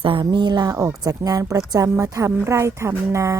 สามีลาออกจากงานประจำมาทำไร่ทำนา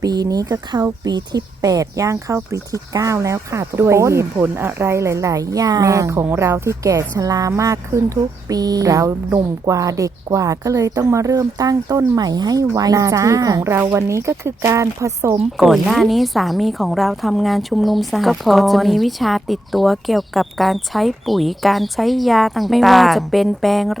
ปีนี้ก็เข้าปีที่ 8 ย่างเข้าปีที่ 9 แล้วค่ะทุกคนด้วยเหตุผลอะไรหลาย ๆ อย่างแม่ของเราที่แก่ชรามากขึ้นทุกปี เราหนุ่มกว่าเด็กกว่าก็เลยต้องมาเริ่มตั้งต้นใหม่ให้ไวหน้าที่ของเราวันนี้ก็คือการผสมก่อนหน้านี้สามีของเราทำงานชุมนุมสหกรณ์ก็พอจะมีวิชาติดตัวเกี่ยวกับการใช้ปุ๋ยการใช้ยาต่างๆไม่ว่าจะเป็นแปลงไ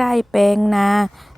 ร่แปลงนา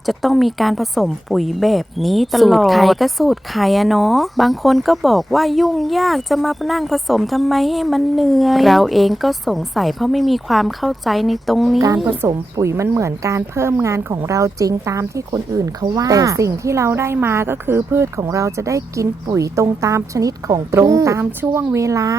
จะต้องมีการผสมปุ๋ยแบบนี้ตลอดสูตรใครก็สูตรใครอะเนาะบางคนก็บอกว่ายุ่งยากจะมานั่งผสมทำไมให้มันเหนื่อย เราเองก็สงสัยเพราะไม่มีความเข้าใจในตรงนี้ การผสมปุ๋ยมันเหมือนการเพิ่มงานของเราจริงตามที่คนอื่นเขาว่า แต่สิ่งที่เราได้มาก็คือพืชของเราจะได้กินปุ๋ยตรงตามชนิดของตรงตามช่วงเวลา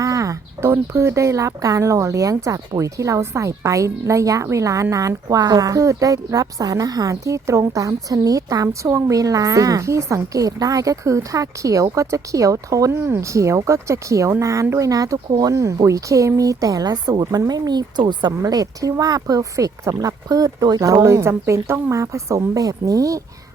ต้นพืชได้รับการหล่อเลี้ยงจากปุ๋ยที่เราใส่ไประยะเวลานานกว่าพอพืชได้รับสารอาหารที่ตรงตามชนิดตามช่วงเวลา สิ่งที่สังเกตได้ก็คือถ้าเขียวก็จะเขียวทน เขียวก็จะเขียวนานด้วยนะทุกคน ปุ๋ยเคมีแต่ละสูตรมันไม่มีสูตรสำเร็จที่ว่าเพอร์เฟกสำหรับพืชโดยตรงเราเลยจำเป็นต้องมาผสมแบบนี้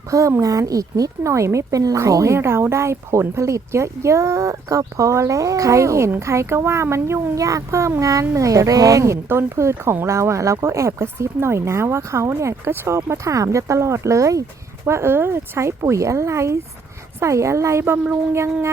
เพิ่มงานอีกนิดหน่อยไม่เป็นไร ขอให้เราได้ผลผลิตเยอะๆ ก็พอแล้ว ใครเห็นใครก็ว่ามันยุ่งยากเพิ่มงานเหนื่อยแรงเห็นต้นพืชของเราอะ เราก็แอบกระซิบหน่อยนะว่าเขาเนี่ยก็ชอบมาถามอยู่ตลอดเลย ว่าเออ ใช้ปุ๋ยอะไร ใส่อะไรบำรุงยังไง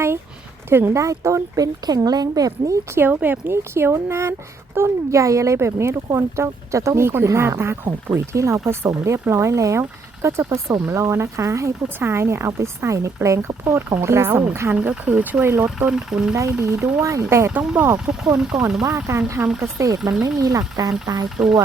ถึงได้ต้นเป็นแข็งแรงแบบนี้เขียวแบบนี้เขียวนาน ต้นใหญ่อะไรแบบนี้ทุกคนจะจะต้องมีคนหน้าตาของปุ๋ยที่เราผสมเรียบร้อยแล้ว ก็จะผสมรอนะคะ ให้ผู้ชายเนี่ยเอาไปใส่ในแปลงข้าวโพดของเราที่สำคัญก็คือช่วยลดต้นทุนได้ดีด้วย แต่ต้องบอกทุกคนก่อนว่าการทำเกษตรมันไม่มีหลักการตายตัว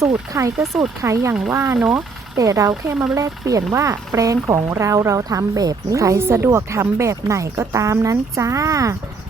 สูตรใครก็สูตรใครอย่างว่าเนาะ แต่เราแค่มาแลกเปลี่ยนว่าแปลงของเราเราทำแบบนี้ ใครสะดวกทำแบบไหนก็ตามนั้นจ้า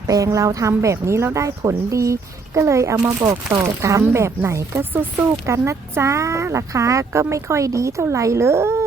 แปลงเราทำแบบนี้แล้วได้ผลดี ก็เลยเอามาบอกต่อจะทำแบบไหนก็สู้ๆกันนะจ้า ราคาก็ไม่ค่อยดีเท่าไหร่เลย